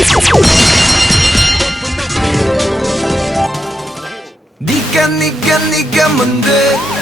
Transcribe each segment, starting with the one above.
Nigga.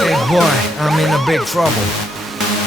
Hey boy, I'm in a big trouble.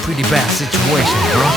Pretty bad situation, bro.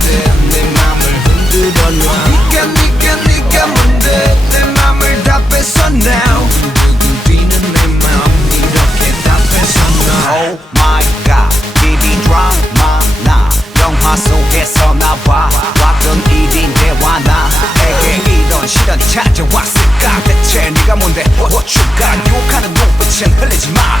Oh my god TV 드라마 나 영화 속에서 나와. 왔던 일인 대화 나에게 이런 시련이 찾아왔을까? 대체 네가 뭔데? What you got 욕하는 눈빛은 흘리지 마